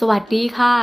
สวัสดีค่ะ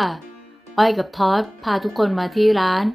อ้อยกับทอดพาทุกคนมาที่ร้าน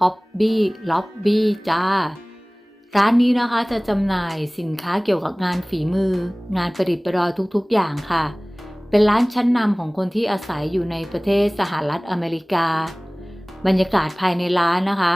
Hobby Lobby จ้า ร้านนี้นะคะจะจำหน่ายสินค้าเกี่ยวกับงานฝีมือ งานประดิษฐ์ประดอยทุกๆ อย่างค่ะ เป็นร้านชั้นนำของคนที่อาศัยอยู่ในประเทศสหรัฐอเมริกา บรรยากาศภายในร้านนะคะ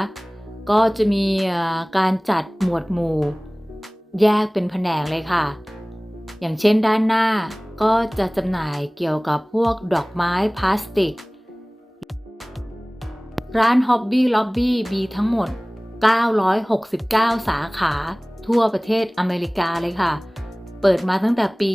ก็จะมีการจัดหมวดหมู่ แยกเป็นแผนกเลยค่ะ อย่างเช่นด้านหน้า ก็จะจำหน่ายเกี่ยวกับพวกดอกไม้พลาสติก ร้าน Hobby Lobby มีทั้งหมด 969 สาขาทั่วประเทศอเมริกาเลยค่ะ เปิดมาตั้งแต่ปี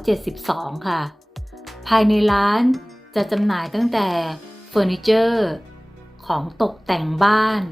1972 ค่ะ ภายในร้านจะจำหน่ายตั้งแต่เฟอร์นิเจอร์ ของตกแต่งบ้าน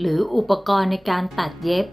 หรืออุปกรณ์ในการตัดเย็บ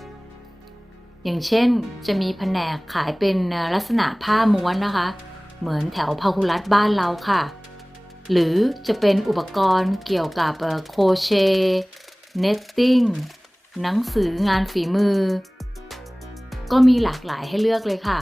อย่างเช่นจะมีแผนกขายเป็นลักษณะผ้าม้วนนะคะ เหมือนแถวพาหุรัตบ้านเราค่ะ หรือจะเป็นอุปกรณ์เกี่ยวกับโคเชเนตติ้งหนังสืองานฝีมือ ก็มีหลากหลายให้เลือกเลยค่ะ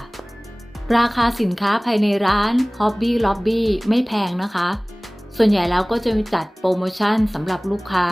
ราคาสินค้าภายในร้าน Hobby Lobby ไม่แพงนะคะ ส่วนใหญ่แล้วก็จะมีจัดโปรโมชั่นสำหรับลูกค้า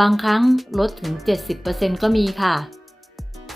บางครั้งลดถึง 70%ก็มีค่ะ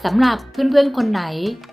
สำหรับเพื่อนๆคนไหน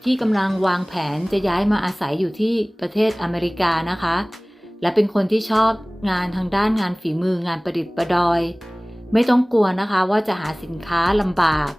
ที่กำลังวางแผนจะย้ายมาอาศัยอยู่ที่ประเทศอเมริกานะคะ และเป็นคนที่ชอบงานทางด้านงานฝีมืองานประดิษฐ์ประดอย ไม่ต้องกลัวนะคะว่าจะหาสินค้าลำบาก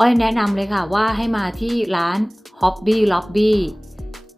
อ้อยแนะนำเลยค่ะว่าให้มาที่ร้าน Hobby Lobby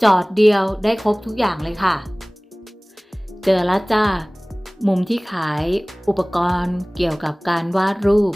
จอดเดียวได้ครบทุกอย่างเลยค่ะ เจอแล้วจ้า มุมที่ขายอุปกรณ์เกี่ยวกับการวาดรูป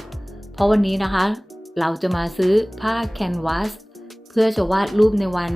เพราะวันนี้นะคะ เราจะมาซื้อผ้าแคนวาสเพื่อจะวาดรูปในวัน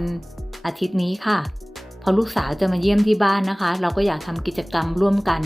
อาทิตย์นี้ค่ะเพราะลูกสาวจะมาเยี่ยมที่บ้านนะคะ เราก็อยากทำกิจกรรมร่วมกัน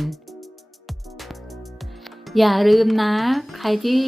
อย่าลืมนะ ใครที่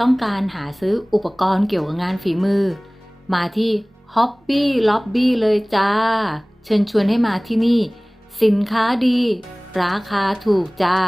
ต้องการหาซื้ออุปกรณ์เกี่ยวกับงานฝีมือ มาที่ Hobby Lobby เลยจ้า เชิญชวนให้มาที่นี่ สินค้าดี ราคาถูกจ้า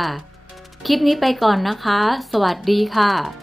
คลิปนี้ไปก่อนนะคะ สวัสดีค่ะ